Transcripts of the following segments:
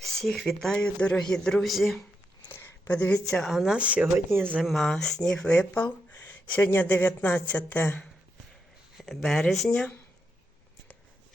Всіх вітаю, дорогі друзі. Подивіться, а у нас сьогодні зима. Сніг випав. Сьогодні 19 березня.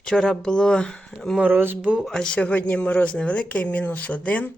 Вчора було мороз був, а сьогодні мороз невеликий, мінус один.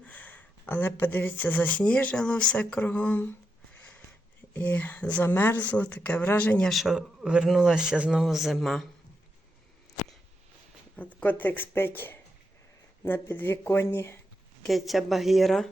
Але подивіться, засніжило все кругом. І замерзло таке враження, що вернулася знову зима. От котик спить на підвіконні киця Багіра.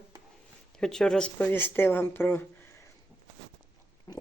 Хочу розповісти вам про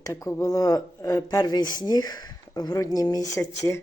таку було е, перший сніг в грудні місяці.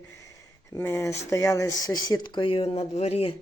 Ми стояли з сусідкою на дворі,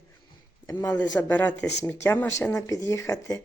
мали забирати сміття, машина під'їхати.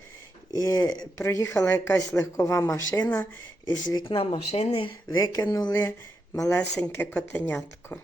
І проїхала якась легкова машина, і з вікна машини викинули малесеньке котенятко.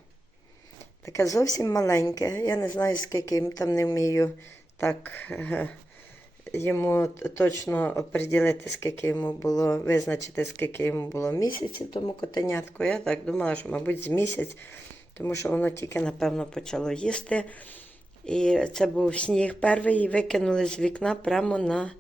Таке зовсім маленьке. Я не знаю, скільки їм там не вмію так е, йому точно оприділити, скільки йому було, визначити, скільки йому було місяців тому котенятку. Я так думала, що, мабуть, з місяць, тому що воно тільки, напевно, почало їсти. І це був сніг перший, і викинули з вікна прямо на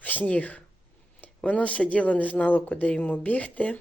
в сніг. Воно сиділо, не знало, куди йому бігти.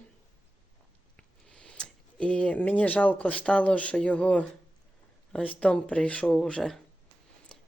І мені жалко стало, що його ось Том прийшов уже.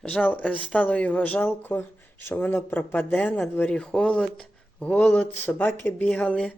Жал, е, стало його жалко, що воно пропаде, на дворі холод, голод, собаки бігали,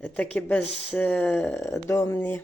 е, такі бездомні.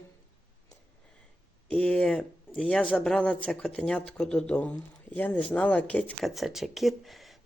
І я забрала це котенятко додому. Я не знала, кицька це чи кіт.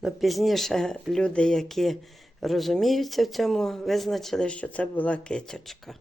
але пізніше люди, які розуміються в цьому, визначили, що це була кицючка.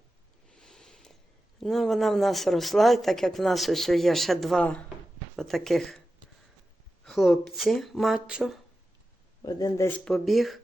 Ну, вона в нас росла, і так як в нас ось є ще два отаких хлопці мачо. Один десь побіг,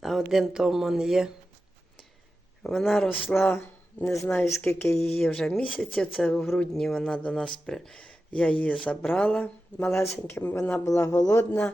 а один там он є. Вона росла, не знаю, скільки її вже місяців. Це в грудні вона до нас я її забрала малесеньким. Вона була голодна.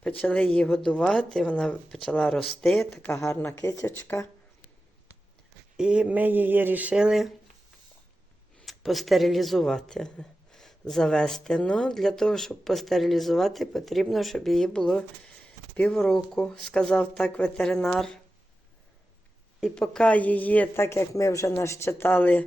Почали її годувати, вона почала рости, така гарна кицячка. І ми її рішили постерилізувати, завести. Ну, для того, щоб постерилізувати, потрібно, щоб її було півроку, сказав так ветеринар. І поки її, так як ми вже насчитали,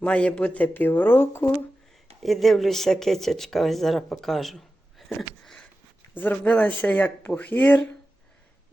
має бути півроку. І дивлюся, кицячка, ось зараз покажу. Зробилася як пухір,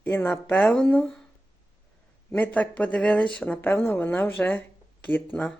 і напевно, ми так подивилися, що напевно вона вже кітна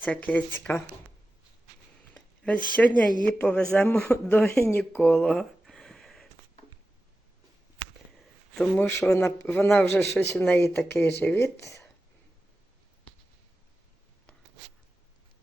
ця кицька. Ось сьогодні її повеземо до гінеколога. Тому що вона, вона вже щось у неї такий живіт.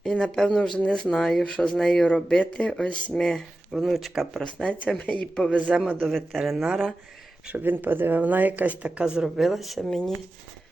І, напевно, вже не знаю, що з нею робити. Ось ми, внучка проснеться, ми її повеземо до ветеринара, щоб він подивив. Вона якась така зробилася мені.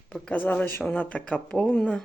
Показали, що вона така повна.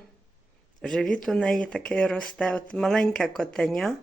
Живіт у неї такий росте. От маленьке котеня.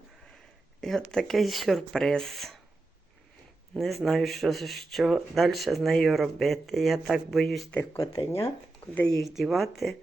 І от такий сюрприз. Не знаю, що, що далі з нею робити. Я так боюсь тих котенят, куди їх дівати.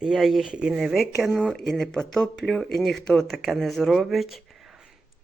Я їх і не викину, і не потоплю, і ніхто таке не зробить.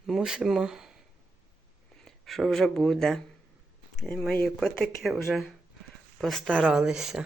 Мусимо, що вже буде. І мої котики вже постаралися,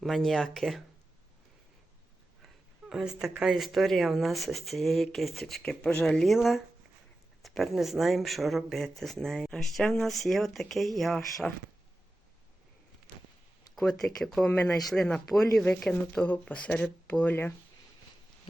маніяки. Ось така історія в нас ось цієї кисочки. Пожаліла, тепер не знаємо, що робити з нею. А ще в нас є отакий Яша. Котик, якого ми знайшли на полі, викинутого посеред поля.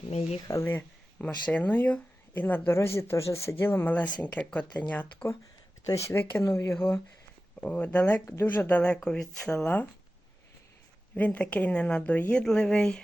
Ми їхали машиною і на дорозі теж сиділо малесеньке котенятко. Хтось викинув його о, далек, дуже далеко від села. Він такий ненадоїдливий.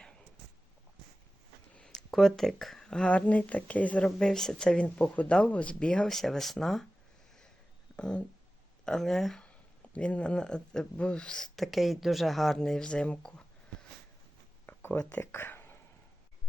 Котик гарний такий зробився. Це він похудав, бо збігався весна. Але він був такий дуже гарний взимку. Котик.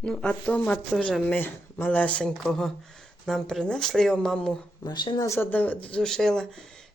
Ну, а Тома теж ми малесенького нам принесли його маму. Машина задушила.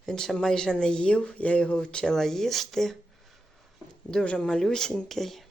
Він ще майже не їв, я його вчила їсти. Дуже малюсенький.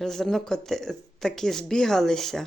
Зерно коти такі збігалися,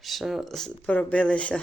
що поробилися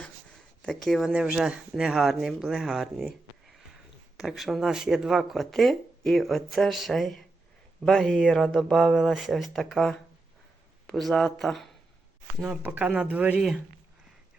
Такі вони вже не гарні, були гарні. Так що в нас є два коти, і оце ще й багіра додавалася, ось така пузата. Ну, а поки на дворі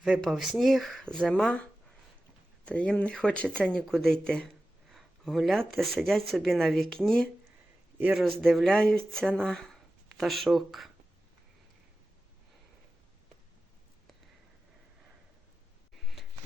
випав сніг, зима, то їм не хочеться нікуди йти. Гуляти, сидять собі на вікні і роздивляються на пташок.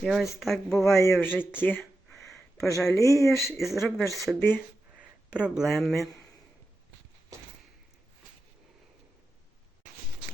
І ось так буває в житті. Пожалієш і зробиш собі проблеми.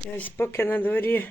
І ось поки на дворі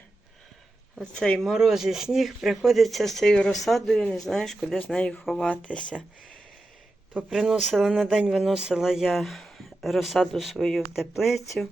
оцей мороз і сніг, приходиться з цією розсадою, не знаєш, куди з нею ховатися. Поприносила на день, виносила я розсаду свою в теплицю.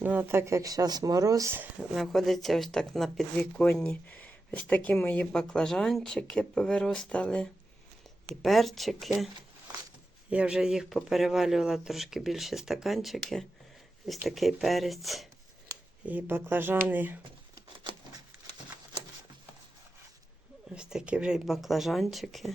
Ну, а так як зараз мороз, знаходиться ось так на підвіконні. Ось такі мої баклажанчики повиростали і перчики. Я вже їх поперевалювала трошки більше стаканчики. Ось такий перець і баклажани. Ось такі вже і баклажанчики.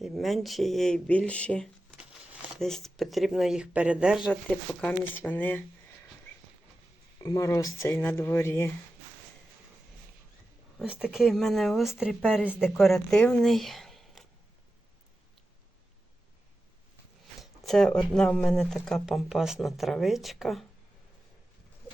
І менші є, і більші. Десь потрібно їх передержати, поки вони мороз цей на дворі. Ось такий в мене острий перець декоративний. Це одна в мене така пампасна травичка.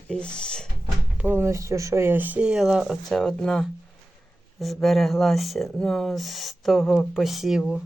Із повністю, що я сіяла, оце одна збереглася ну, з того посіву.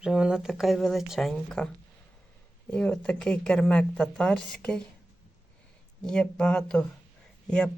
Вже вона така й величенька. І отакий кермек татарський. Є багато. Я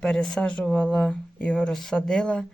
пересаджувала, його розсадила.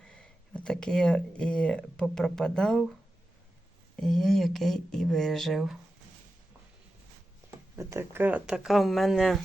Отакий і попропадав, і який і вижив. Отака, така в мене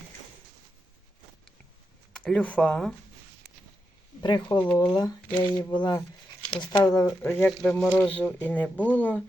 люфа прихолола. Я її була поставила, якби морозу і не було.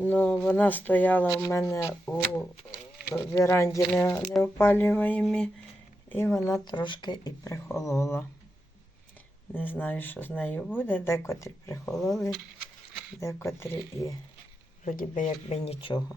але вона стояла в мене у віранді не- неопалюваємі, і вона трошки і прихолола. Не знаю, що з нею буде. Декотрі прихололи, декотрі і вроді би якби нічого.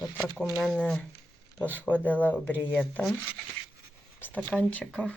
Отак у мене посходила обрієта в стаканчиках.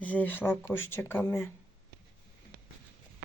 Зійшла кущиками.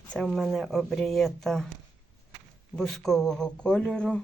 Це в мене обрієта бускового кольору.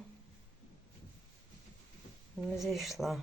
Зійшла.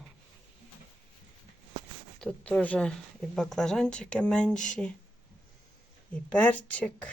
Тут теж і баклажанчики менші, і перчик.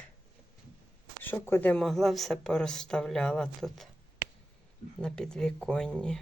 Що куди могла, все порозставляла тут на підвіконні.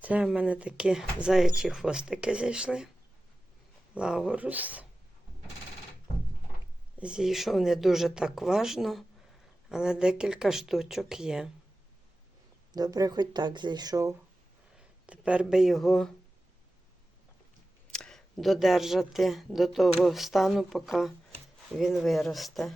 Це в мене такі заячі хвостики зійшли. Лаурус. Зійшов не дуже так важно, але декілька штучок є. Добре, хоч так зійшов. Тепер би його додержати до того стану, поки він виросте.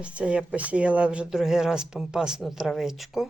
Ось це я посіяла вже другий раз пампасну травичку.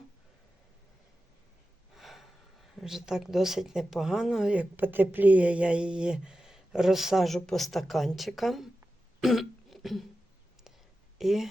Вже так досить непогано. Як потепліє, я її розсажу по стаканчикам. І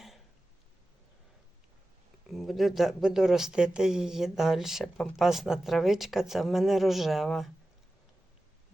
буду, буду ростити її далі. Пампасна травичка, це в мене рожева.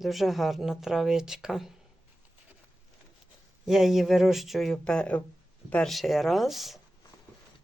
Дуже гарна травичка. Я її вирощую перший раз,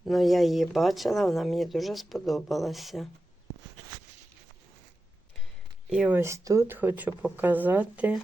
але я її бачила, вона мені дуже сподобалася. І ось тут хочу показати,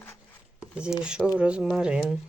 зійшов розмарин.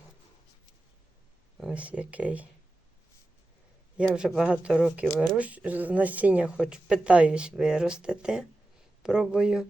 Ось який. Я вже багато років вирощую. Насіння хоч питаюсь виростити, пробую.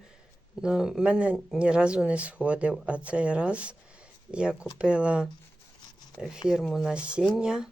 В мене ні разу не сходив. А цей раз я купила фірму насіння.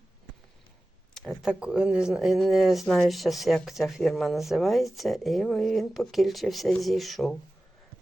Так не, не знаю зараз, як ця фірма називається, і він покільчився і зійшов.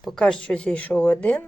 Поки що зійшов один.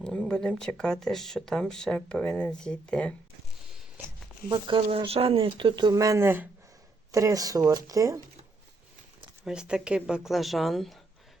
Ну, Будемо чекати, що там ще повинен зійти. Баклажани тут у мене три сорти. Ось такий баклажан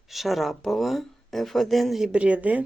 Шарапова F1 гібриди.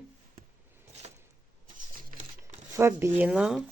Фабіна.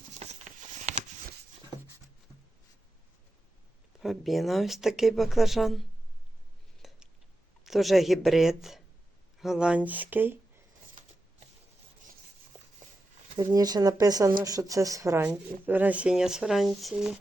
Фабіна, ось такий баклажан. Тоже гібрид голландський. Вірніше написано, що це з Франції. Насіння з Франції,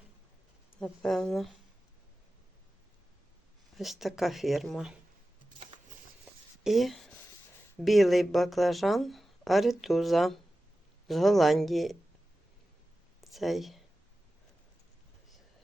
напевно. Ось така фірма. І білий баклажан Аритуза з Голландії. Цей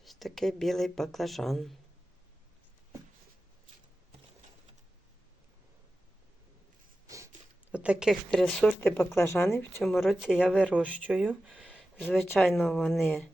ось такий білий баклажан. Отаких три сорти баклажанів в цьому році я вирощую. Звичайно, вони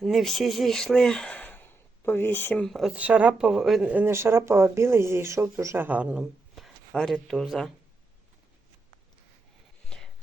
не всі зійшли по вісім. От шарапов, е, не шарапова, а білий зійшов дуже гарно. Аритуза.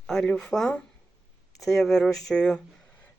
А люфа, це я вирощую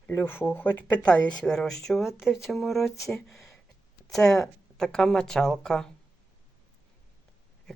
люфу, хоч питаюсь вирощувати в цьому році. Це така мочалка.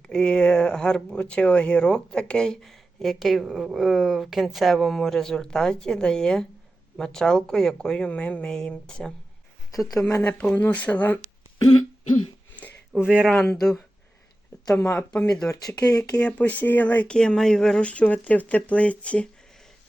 І гарбу, чи огірок такий, який в, е, кінцевому результаті дає мочалку, якою ми миємося. Тут у мене повносила у веранду тома, помідорчики, які я посіяла, які я маю вирощувати в теплиці.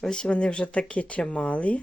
Ось вони вже такі чималі,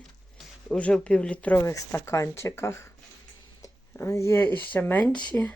вже в півлітрових стаканчиках. Є іще менші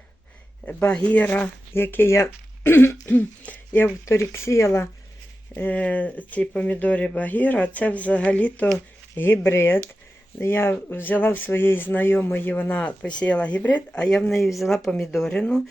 багіра, які я, я вторік сіяла е, ці помідори багіра. Це взагалі-то гібрид. Я взяла в своєї знайомої, вона посіяла гібрид, а я в неї взяла помідорину.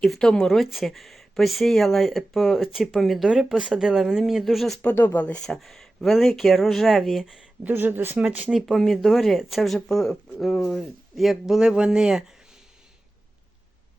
І в тому році посіяла по, ці помідори, посадила, вони мені дуже сподобалися. Великі, рожеві, дуже смачні помідори. Це вже е, як були вони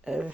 е,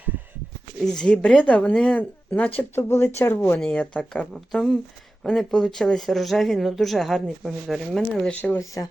із гібрида, вони начебто були червоні, я так, а потім вони вийшли рожеві, ну дуже гарні помідори. У мене лишилося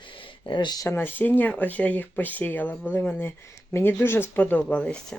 е, ще насіння, ось я їх посіяла. Були вони, мені дуже сподобалися.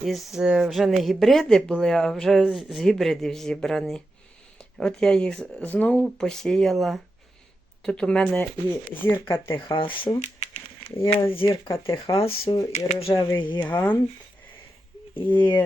Із, е, вже не гібриди були, а вже з гібридів зібрані. От я їх знову посіяла. Тут у мене і зірка Техасу. Я зірка Техасу, і рожевий гігант, і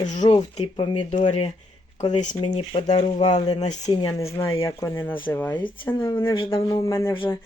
жовті помідори. Колись мені подарували насіння, не знаю, як вони називаються. але вони вже давно у мене вже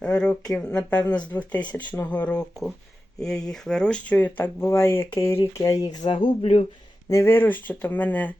років, напевно, з 2000 року. Я їх вирощую. Так буває, який рік я їх загублю, не вирощу, то в мене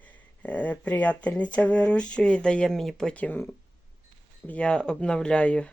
е, приятельниця вирощує і дає мені потім, я обновляю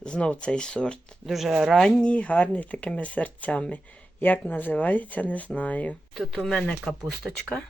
знов цей сорт. Дуже ранній, гарний такими серцями. Як називається, не знаю. Тут у мене капусточка.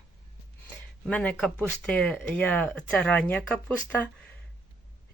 У мене капусти, я, це рання капуста.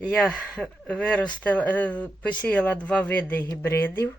Я виростила, е, посіяла два види гібридів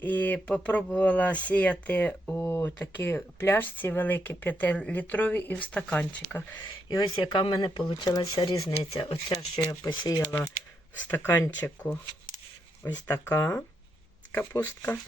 і попробувала сіяти у такі пляшці великі 5-літрові і в стаканчиках. І ось яка в мене вийшла різниця. Оця, що я посіяла в стаканчику, ось така капустка.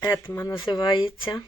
Етма називається.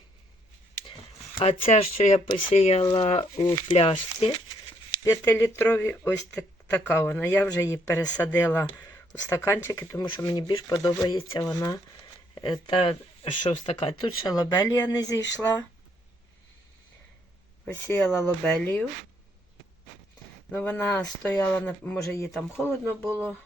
А ця, що я посіяла у пляшці 5-літрові, ось так, така вона. Я вже її пересадила у стаканчики, тому що мені більш подобається вона. е, Та, що в стакан. Тут ще лобелія не зійшла. Посіяла лобелію. Ну, вона стояла, може, їй там холодно було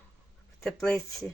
в теплиці.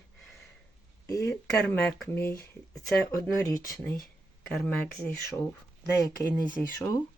І кермек мій. Це однорічний кермек зійшов. Деякий не зійшов.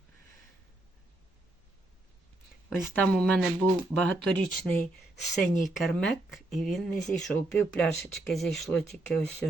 Ось там у мене був багаторічний синій кермек, і він не зійшов. Пів пляшечки зійшло тільки ось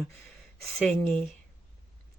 синій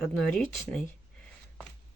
однорічний,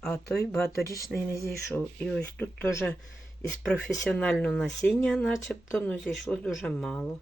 а той багаторічний не зійшов. І ось тут теж із професіонального насіння, начебто, ну, зійшло дуже мало.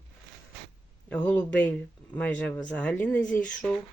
Голубий майже взагалі не зійшов.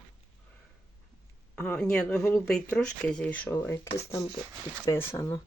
А, ні, ну голубий трошки зійшов, а якесь там підписано.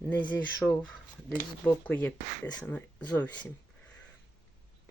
Не зійшов, десь збоку є підписано зовсім.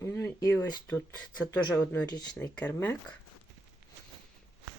Ну і ось тут. Це теж однорічний кермек.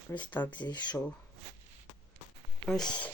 Ось так зійшов. Ось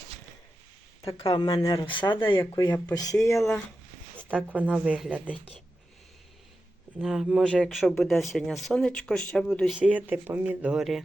така в мене розсада, яку я посіяла. Ось так вона виглядить. Може, якщо буде сьогодні сонечко, ще буду сіяти помідори.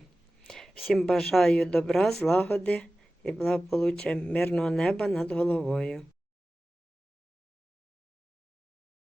Всім бажаю добра, злагоди і благополуччя мирного неба над головою.